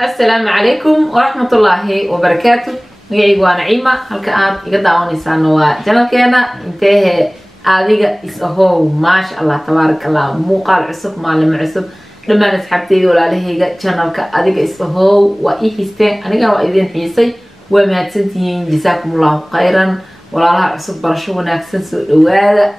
asalaamu calaykum waraxmatullaahi wabarakaatu magacaygu waa naciima halka aad iga daawanaysaana waa janalkeena. Inteehe adiga is ahow maasha allah tabaarak allah muuqaal cusub maalimo cusub. Dhammaan asxaabteyda walaalahayga janalka adiga is ahow waa ii xiisteen anigana waa idin xiisay. Waa mahadsantihiin jasaakum allahu khayran. Walaalaha cusub barasho wanaagsan soo dhawaada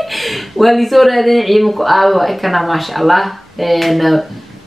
waa liisoo raadeen ciimanku aabe waa ikana maasha allah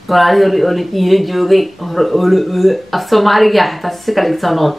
walaalihii hore oo la iila joogay hore oola oola af soomaaliga xataa si kale igsoo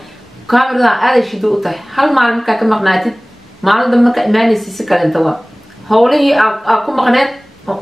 kaamiradan aaday shido u tahay hal maalin markaa ka maqnaatid maalinta markaa imaanaysa si kalenta waa howlihii aa ku maqneed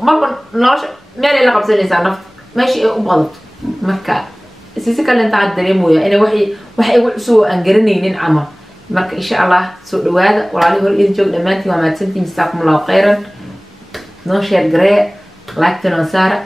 marba nolosha meelay la qabsanaysaa nafta meeshii ay u badato marka si si kalenta aad dareemooya inay waxay wax igu cusub oo aan garanaynin camal marka insha allah soo dhawaada walaalihii hore iila joog dhammaantiin waa mahadsantiin jasaakum allahu khayran noo sheer garee laagta noo saara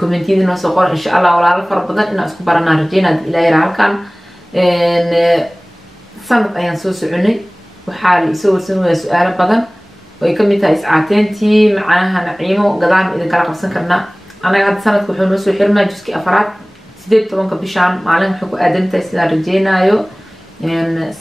commentiyada noo soo qora insha allah walaalo fara badan inaan isku baranaa rajeynaa ilaa yara halkan. Sanad ayaan soo soconay. Waxaa la isoo warsanaya su'aalo badan. Oo ay ka mid tahay iscaateyntii macnaha naciimo gadaan idinkala qabsan karnaa anaga hadda sanadka wuxuu noo soo xirmaa juskii afaraad. Sideed tobanka bishaan maalin waxay ku aadan tahay sidaan rajeynaayo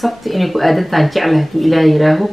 sabti inay ku aadan tahay jecla hadduu ilaah yiraaho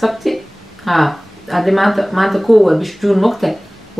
sabti ha haddii maanta maanta kow waa bish juun mogta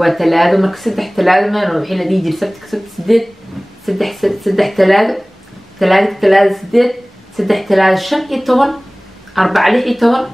وثلاثة ما كسدح ثلاثة ما وحين دي جي سبت كسدت سدت سدح سدح ثلاثة ثلاثة ثلاثة سدت سدح ثلاثة شن يتون أربعة ليه يتون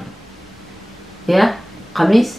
يا قميص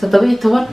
تطبيع إيه يتون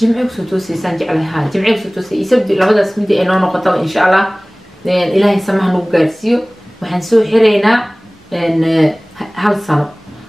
جمعي وسوتوس يسان جعل هذا. جمعي وسوتوس يسبد لو بدأ سمد أنا نقطة إن شاء الله. لأن إلهي سماه نقارسيو وحنسو حرينا إن هالسنة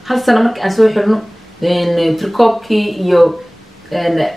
هالسنة مرك أنسو حرنو؟ إن تركوكي يو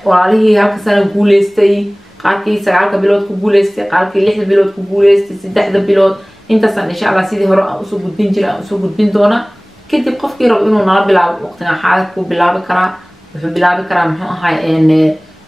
walaalihii halka sana guuleystay qaarkii sagaalka bilood ku guuleystay qaarkii lixda bilood ku guuleystay saddexda bilood intaasaan insha allah sidii hore aan u soo gudbin jira aan u soo gudbin doonaa kadib qofkii rabo inuu nala bilaabo waqtigan xaaladkuu bilaabi karaa wuxuu bilaabi karaa muxuu ahay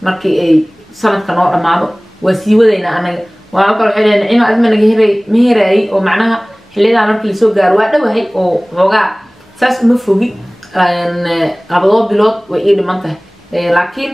markii ay sanadka noo dhamaado waa sii wadaynaa anaga. Waa kale waxay leeyihiin cima adma naga heray ma heraayay oo macnaha xiliyadan markii la soo gaaro waa dhowahay oo xoogaa saas uma fogi labadoo bilood way ii dhiman tahay laakiin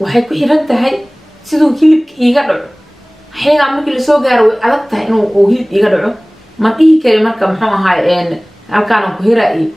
waxay ku xiran tahay siduu hilibka iiga dhaco. Xiligaa markii la soo gaaro way adag tahay inuu hilib iiga dhaco. Ma dhihi kari marka muxuu ahaay halkaanaan ku heraa iyo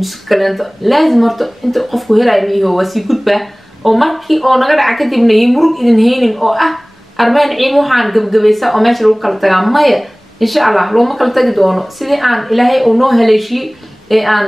juska kaleento. Laazim horta inta qofku heraayo miiho waa sii gudbaa oo markii oo naga dhaca kadibna iyo murug idin haynin oo ah armeen ciim waxaan gabgabaysaa oo meesha lagu kala tagaa. Maya insha allah looma kala tagi doono sidii aan ilaahay uu noo haleeshiyey ee aan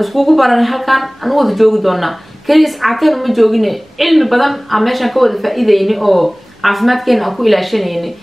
iskugu baranay halkaan aan wada joogi doonaa. Keliya iscaateen uma joogine. Cilmi badan aan meeshaan ka wada faa-iidayni oo caafimaadkeena aan ku ilaashanayni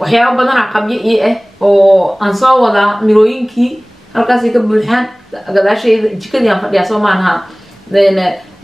waxyaaba badanaa qabyo ii ah oo aan soo wadaa mirooyinkii halkaasay ka buuxaan. Gadaashayda jikadii aan fadhiyaa soo maanaha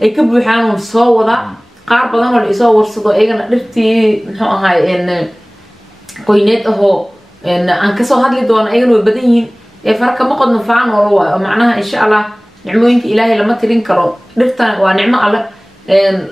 ay ka buuxaan uun soo wadaa qaar badan oo la isoo warsado iyagana dhirtii muxuu ahaay qoyneed ahoo aan ka soo hadli doono iyagana way badan yihiin fara kama qodno faan oo la waayo macnaha insha allah nicmooyinka ilaahay lama tirin karo. Dhirtan waa nicmo alle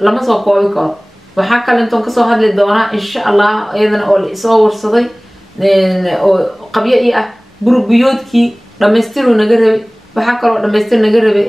lama soo koobi karo. Waxaa kalentoon ka soo hadli doonaa insha allah iyadana oo la isoo warsaday oo qabyo ii ah burbiyoodkii dhamaystiru naga rabay. Waxaa kaloo dhamaystir naga rabay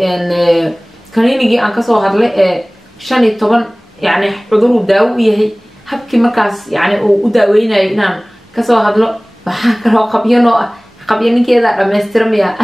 kaniinigii aan ka soo hadlay ee shan iyo toban yani cuduruu daawo u yahay. Habkii markaas yani uu u daaweynayo inaan ka soo hadlo waxaa kaloo qabyo noo ah qabyo ninkeeda dhamaystirmaya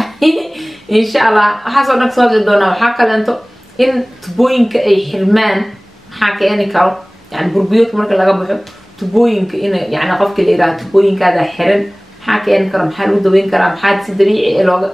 insha allah waxaasoo dhan ka soo hadli doonaa. Waxaa kaleento in tubooyinka ay xirmaan maxaa keeni karo? Yani burbiyoodka marka laga baxo tubooyinka in yani qofka la yiraha tubooyinkaada xiran maxaa keeni karo? Maxaa lagu daweyn karaa? Maxaa si dabiici looga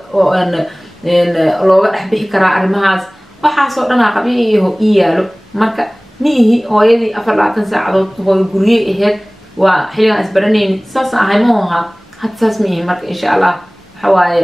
looga dhex bixi karaa arrimahaas? Waxaasoo dhanaa qabyo iyo ii yaalo marka miihi hooyadii afar labaatan saacadood hooyo gurye aheyd waa xilligaan isbaranayni saas ahay ma ahaa hadda saas miihi marka insha allah waxa waaye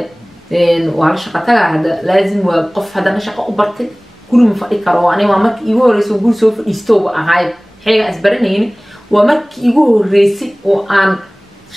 waa la shaqa tagaa hadda laazim waa qof haddana shaqo u bartay guri ma fadhi karo ani waa markii igu horeysa guri soo fadhiistooba ahaay xilligaan isbaranayni waa markii igu horeysay oo aan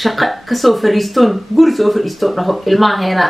shaqo ka soo fariistoon guri soo fadhiisto dhaho ilmaheena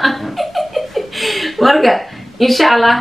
marka insha allah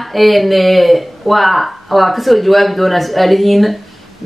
waa waa ka soo jawaabi doonaa su'aalahiina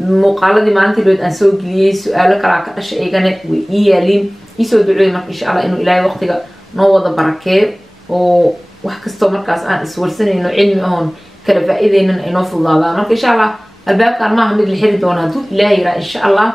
muuqaaladii maalintii dhood aan soo geliyey su'aalo kalaa ka dhasha eegane way ii yaaliin iisoo duceey marka insha allah inuu ilaahay waqtiga noo wada barakeeyo oo wax kastoo markaas aan iswarsanayno cilmi ahoon kala faa-ideynan ay noo fududaadaan marka insha allah albaabkan maaha mid la xiri doono hadduu ilaahay yiraa insha allah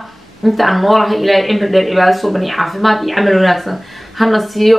inta aan noolahay ilaahay cimri dheer cibaado suuban iyo caafimaad iyo camal wanaagsan hana siiyo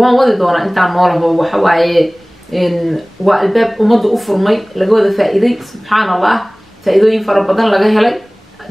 waan wadi doonaa intaan noolaho waxa waaye waa albaab ummadda u furmay laga wada faa-iiday subxaan allah faa-iidooyin fara badan laga helay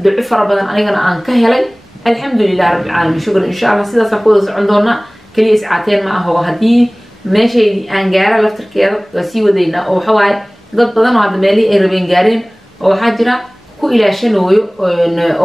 duco fara badan anigana aan ka helay. Alxamdulilah rabbilcaalamiin shukran insha allah sidaasaan ku wada socon doonaa keliya iscaateen ma aho haddii meeshaydii aan gaara laftarkeeda waa sii wadaynaa oo waxawaaye dad badan oo hadda meelihii ay rabeen gaareen oo waxaa jira ku ilaashanooyo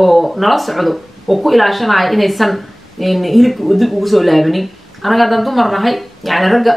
oo nala socdo oo ku ilaashanaayo inaysan hilibka dib ugu soo laabanin anaga haddaan dumar nahay yani ragga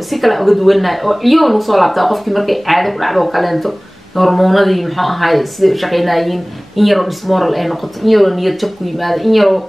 si kale uga duwannahay oo ciyow nagu soo laabtaa qofkii markay caado ku dhacdo oo kaleento hormoonadii muxuu ahaay siday u shaqaynayiin in yaroo dismoral ay noqoto in yaroo niyad jab ku yimaado in yaroo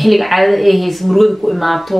xilliga caadada ay haysa murugada ku imaato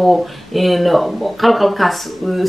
qalqalkaas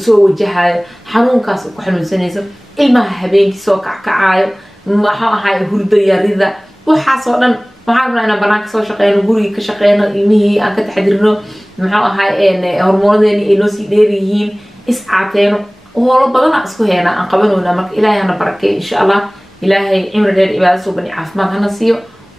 soo wajahayo xanuunkaas ku xanuunsanayso ilmaha habeenkii soo kackacaayo maxuu ahaay hurda yarida waxaasoo dhan waxaan rabnaa inaan banaanka soo shaqeyno gurigii ka shaqeyno ilmihii aan ka taxdirno muxuu ahaay hormoonadeeni ay noo sii dheer yihiin iscaateeno hoolo badana isku heena aan qabanoynaa marka ilaahay hana barakeey insha allah ilaahay cimri dheer cibaado suuban iyo caafimaad hana siiyo.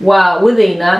Waa wadaynaa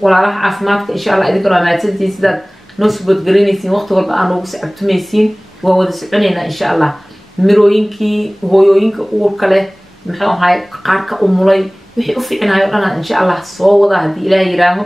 walaalaha caafimaadka insha allah idinkana waa mahadsantihiin sidaad noo suboodgelinaysiin waqti walba aa noogu sacabtumaysiin waa wada soconaynaa insha allah mirooyinkii hooyooyinka uurka leh muxuu ahaay qaarka umulay wixii u ficinayo dhanaa insha allah soo wada haddii ilaah yiraaho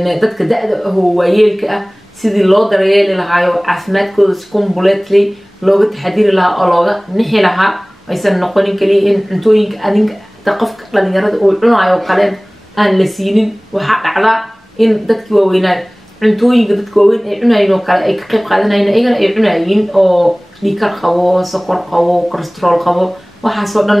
dadka da-da ahoo waayeelka ah sidii loo daryeeli lahaayo caafimaadkooda si completely looga taxadiri lahaa oo looga nixi lahaa aysan noqonin kaliya in cuntooyinka adinka qofka dhalinyarada uu cunaayo kaleen aan la siinin. Waxaa dhacdaa in dadkii waaweynaa cuntooyinka dadka waaweyn ay cunayin oo kale ay ka qayb qaadanayin iyagana ay cunayiin oo dhiikar qabo sokor qabo cholestrool qabo. Waxaasoo dhan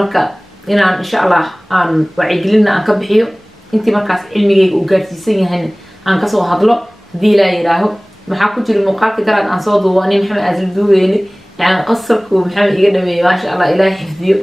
marka inaan insha allah aan wacyigelinna aan ka bixiyo intii markaas cilmigayga uu gaarsiisan yahayna aan ka soo hadlo haddii ilaa yidhaaho maxaa ku jira muuqaalkii daraad aan soo duubo ani maxamed aasil duubeyni yani qasarku maxamed iga dhameeyey maasha allah ilaahay xifdiyo.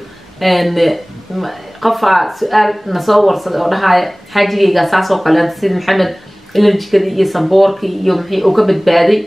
Qofaa su'aal nasoo warsaday oo dhahaya xaajigayga saasoo kaleenta sida maxamed elerjikadii iyo samboorkii iyo maxay uu ka badbaaday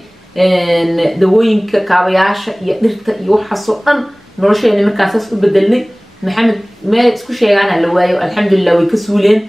dawooyinka kaabayaasha iyo dhirta iyo waxaasoo dhan nolosheeni markaa saas u bedelnay maxamed meel isku sheegaana la waayo. Alxamdulilah way ka suuleen.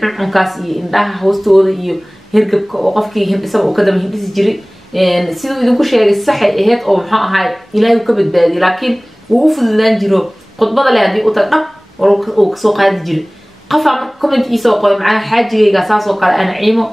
Cuncunkaas iyo indhaha hoostooda iyo hirgabka oo qofkii hindhisaba uu ka daba hindhisi jiray siduu idinku sheegay saxay aheyd oo muxuu ahaay ilaahay uu ka badbaadiyay laakiin wuu u fududaan jiro. Khudbada leh haddii u tag dhab uu ka soo qaadi jiray. Qofaa marka comment iisoo qoray macnaha xaajigayga saasoo kale ana ciimo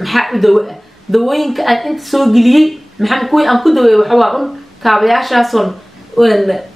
maxaa u dawo ah dawooyinka aan inta soo geliyey maxamed kuwii aan ku daweeyey waxawaa un kaabayaashaason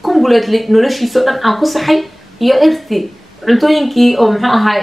completely noloshiisao dhan aan ku saxay iyo irti cuntooyinkii oo muxuu ahaay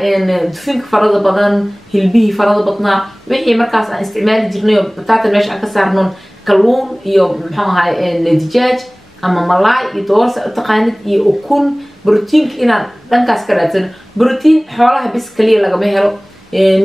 dufinka farada badan hilbihii farada badnaa wixii markaas aan isticmaali jirnay oo bataata meesha aan ka saarnoon kalluun iyo muxuu ahaay dijaaj ama malaay iyo doorsa utaqaanid iyo ukun brotiinka inaan dhankaas ka raadsano brotiin xoolaha bis kaliya lagama helo.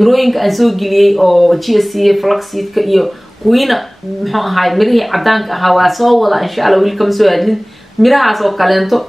Mirooyinka aan soo geliyey oo g s c flaxseedka iyo kuwiina muxuu ahaay mirihii cadaanka ahaa waa soo wada insha allah weli kama soo hadlin mirahaas oo kaleento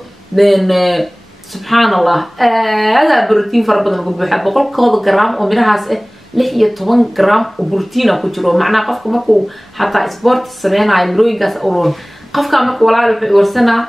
subxaan allah aadaa brotiin fara badan ugu buuxa. Boqolkooda gram oo mirahaas ah lix iyo toban gram oo brotiina ku jiro. Macnaha qofka markuu xataa sporti sameynayo mirooyinkaas uroon qofka marka walaal wuxuu warsanaa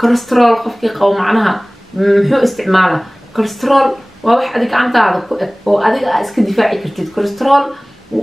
cholestrool qofkii qabo macnaha muxuu isticmaala? Cholestrool waa wax adig gacantaada ku eg oo adiga aa iska difaaci kartid. Cholestrool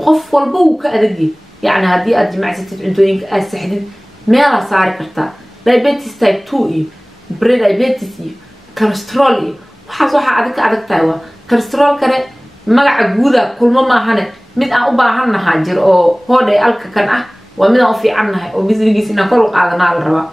qof walba wuu ka adagya yacni haddii aad jimicsatid cuntooyinka aad saxdid meelaa saari kartaa diabetes type two iyo brediabetes iyo cholestrool iyo waxaas waxaa adig ka adag tahay waa cholestrool kale magaca guuda kulmo maahane. Mid aan u baahan nahaa jiro oo hoodhay alka kan ah waa mid aan u fiican nahay oo bisnigiis inaan kor u qaadanaa la rabaa.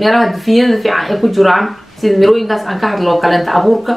Meelaha dufiyada fiican ay ku jiraan sida mirooyinkaas aan ka hadlo kaleenta abuurka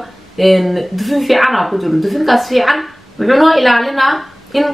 dufin fiicanaa ku jiro. Dufinkaas fiican wuxuu noo ilaalinaa in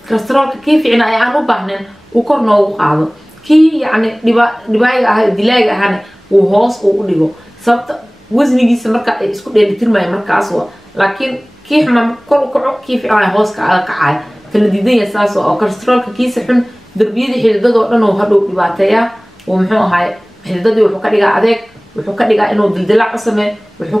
cholestroolka kii fiicna ay aan u baahnayn uu kor noogu qaado kii dhiba dhibaayiga aha dilaaga ahana uu hoos uu u dhigo. Sababta wasnigiisa marka ay isku dheelitirmaya markaas wa laakiin kii xuma kor u kaco kii fiicnaa hooska aga kacaya kala diidan yahay saas oo cholestroolka kiisa xun darbiyada xididadoo dhan uu hadhow dhibaateeyaa uu muxuu ahaay xididadii wuxuu ka dhigaa adeeg wuxuu ka dhigaa inuu dildilaac u sameeyo wuxuu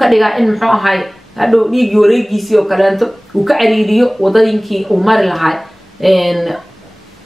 ka dhigaa in muxuu ahaay hadhow dhiiggii wareegiisii oo kaleento uu ka cariiriyo wadadinkii uu mari lahaa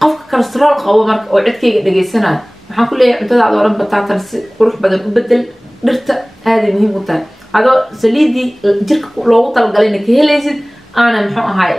qofka cholestrool qabo marka oo cidkayga dhagaysanayo waxaan ku leeyahay cuntadaada oo dhan bataatan si qurux badan u bedel dhirta aaday muhiim u tahay. Adoo saliidii jirka loogu talagalay ka helaysid aana muxuu ahay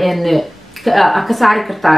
ka saari kartaa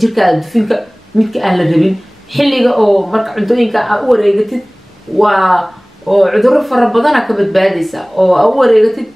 jirkaada dufinka midka aan la rabin. Xilliga oo marka cuntooyinka aa u wareegatid waa oo cudurro fara badana ka badbaadaysa. Oo aa u wareegatid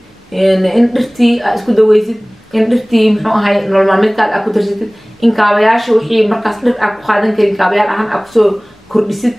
in dhirtii aa isku daweysid in dhirtii muxuu ahay nolol maalmeedkaada aa ku darsatid in kaabayaasha wixii markaas dhir aa ku qaadan karin kaabayaal ahaan aa ku soo kordhisid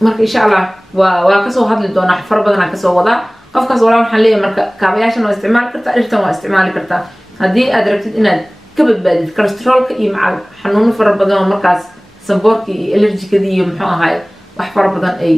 marka insha allah waa waa ka soo hadli doonaa fara badanaa ka soo wadaa. Qofkaas walaa waxaan leeyahay marka kaabayaashan waa isticmaali kartaa dhirtan waa isticmaali kartaa haddii aad rabtid inaad ka badbaadid cholesteroolka iyo macal xanuuno fara badan oo markaas samboorka iyo allergikadii iyo muxuu ahaay wax fara badan ay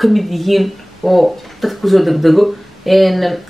ka mid yihiin oo dadka ku soo degdego.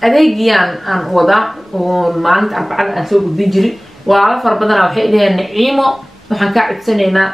Adeegiyaan aan wadaa oo maalinta arbacada aan soo gudbin jiri walaalo fara badana waxay dhaheen naciimo waxaan kaa codsanaynaa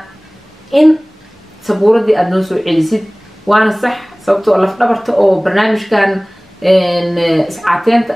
in sabuuradii aada noo soo celisid. Waana sax sababtoo lafdhabarta oo barnaamijkan iscaateynta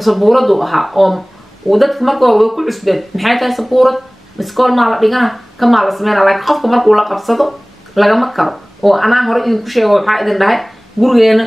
sabuuradu ahaa oo dadka marka way ku cusbeed. Maxay tahay sabuurad? Miskool maa la dhigana? Kamaa la sameyna laakiin qofka markuu la qabsado lagama karo. Oo anaa hore idinku sheego waxaa idin dhahay gurigeena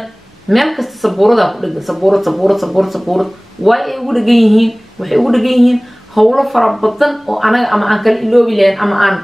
meel kasta sabuuradaa ku dhegan sabuurad sabuurad sabuurad sabuurad. Way ay ugu dhegan yihiin waxay ugu dhegan yihiin howlo fara badan oo anaga ama aan kala iloobi lahayn ama aan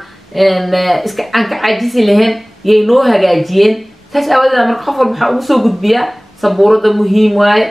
iska aan ka caajisi lahayn yay noo hagaajiyeen. Saas aawadeeda marka qof walba waxaa ugu soo gudbiyaa sabuurada muhiim waaye.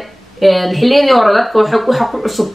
Xiliyadii hore dadka waxa ku cusub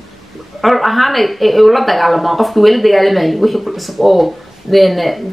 col ahaan la dagaalamaan qofki wayla dagaalamayay wixii ku cusub oo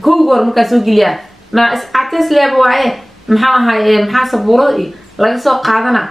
kowgii hore markaa soo geliyaa ma iscateys leeba waaye? Maxaa ahaay maxaa sabuurada iyo laga soo qaadana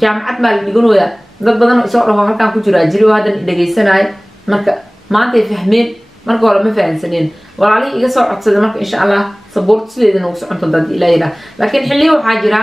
jaamacad maa la dhiganayaa dad badan oo isoo dhaho halkaan ku jiraa jiri oo haddan dhegaysanaayo marka maanta ay fahmeen marka hore ma fahamsaneen walaalihii iga soo codsaday marka insha allah sabuurta sideedana ugu soconto dad ilaa yidhaah laakiin xilliyo waxaa jira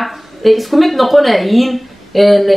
isku mid noqonayiin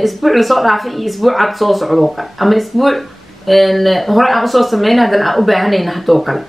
isbuuc la soo dhaafay iyo isbuucaad soo socdoo kale. Ama isbuuc hore aan u soo sameyna haddana aan u baahanayna haddoo kale.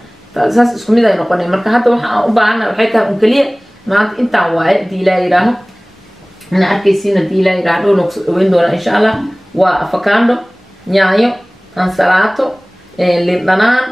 Saas isku mid ay noqonay marka hadda waxa aan u baahana waxay tahay un keliya maanta intaan waaye haddii ilaa yidhaaho ina arkaysiin haddii ilaa yidhaah dhowna ku soo dhaweyn doona insha allah waa afakaando yaanyo ansalaato lindhanaan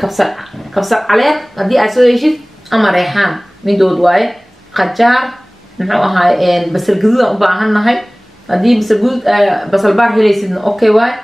kabsar kabsar caleen haddii aad soo heshid ama reexaan. Midood waaye qajaar muxuu ahaay basal gaduudaan u baahannahay haddii basal gaduud basal baar helaysidna okay waaye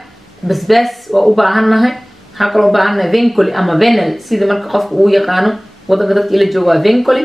basbaas waa u baahannahay waxaa kaloo u baahannahay vencoli ama venel sida marka qofka uu yaqaano wadanka dadka ila jooga waa vencoli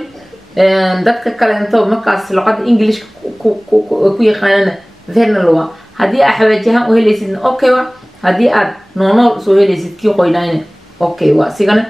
dadka kaleento markaas luqada englishka ku yaqaanana venel waa. Haddii aad xawaajiyahaan u helaysidna okay waa haddii aad noonool soo helaysid kii qoynayna okay waa sigana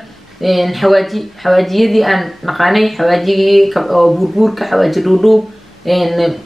xawaaji xawaajiyadii aan naqaanay xawaajigii buurbuurka xawaaji dhuudhuub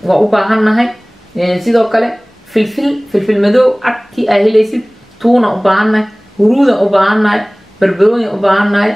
waa u baahannahay sidoo kale filfil filfil madow cadkii aa helaysid tuuna u baahannahay huruudan u baahannahay barbarooyin u baahannahay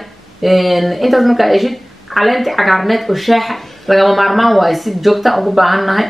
intaas markaa heshid caleentii cagaarneed oo shaaxa lagama maarmaan waayo si joogtaan ugu baahannahay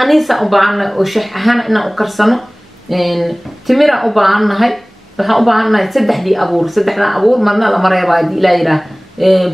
aniisaan u baahannahay oo shaax ahaan inaan u karsano timiraan u baahannahay waxaan u baahannahay saddexdii abuur saddexdan abuur marna lama reebaa haddii ilaa yidhaah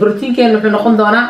brotiinkeena wuxuu noqon doonaa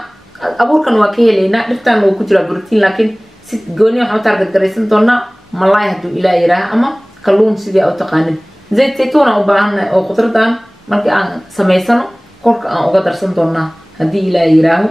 abuurkan waa ka helaynaa dhirtaan wuu ku jiraa brotiin laakiin si gooni waxaan u taarget garaysan doonaa malaay hadduu ilaa yidhaah ama kalluun sidii u taqaanid. Zayd saytuunaan u baahannahay oo qudradan markii aan samaysano korka aan uga darsan doonaa haddii ilaa yidhaaho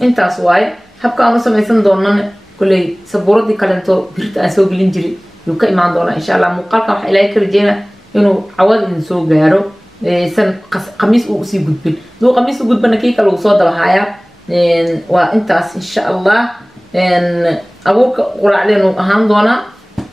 intaas waaye habka aan u samaysan doonana kolley sabuuradii kalento birta aan soo gelin jiray yuu ka imaan doonaa insha allah muuqaalkan waxaa ilaahay ka rajeynaa inuu cawada idin soo gaaro san qamiis uu u sii gudbin. Haduu qamiis u gudbana kii kale uu soo dabahayaa waa intaas insha allah abuurka quraacdeen uu ahaan doonaa.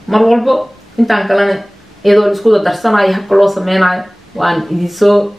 Mar walbo intaan kalena iyadoo isku dadarsanayo habka loo sameynayo waan idin soo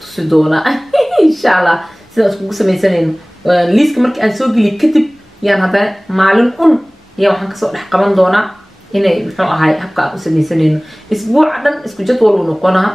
tusi doonaa. insha allah sidaan iskugu sameysanayno liiska markii aan soo geliy kadib yaan haddana maalin un ayaa waxaan ka soo dhex qaban doonaa inay muxuu ahay habka aan u sameysanayno isbuuca dhan isku jadwal uu noqonaa.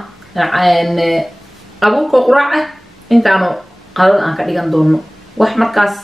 Abuurkoo quraac ah intaanu qadada aan ka dhigan doono wax markaas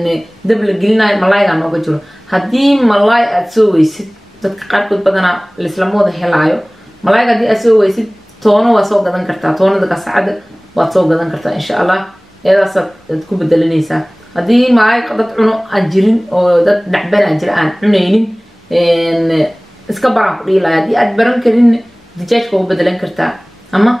dab la gelinayo malaaygaa nooga jiro. Haddii malaay aada soo weysid dadka qaarkood badanaa laislama wada helaayo. Malaayga haddii aad soo weysid toono waa soo gadan kartaa. Toonada gasacada waad soo gadan kartaa insha allah iyadaasaad ku bedelanaysaa haddii malaayga dad cuno aan jirin oo dad dhacbanaa jira aan cunaynin iska baraan ku dhihi lahay haddii aad baran karin dijaajka waa bedelan kartaa. Ama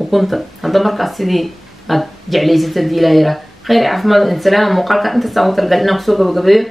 ukunta. Hadda markaas sidii aad jeclaysata haddii ilaa yaraa khayr caafimaad insalaam muuqaalka intaasaan ugu talagal inaan ku soo gabagabeeyo.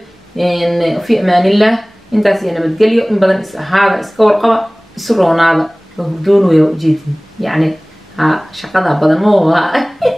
Fi amaanillah intaas iyo nabadgelyo in badan is ahaada iska warqaba isu roonaada. Waa hurdoonaya ujeedin yacni ha shaqada badan waa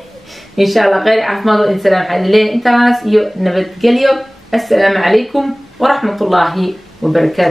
insha allah khayr caafimaad insalaam waxaa leeyahay. Intaas iyo nabadgelyo assalaamu calaykum waraxmat ullaahi wabarakaatu